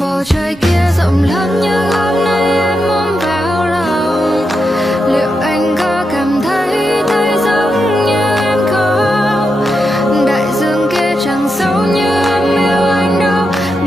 bầu trời kia rộng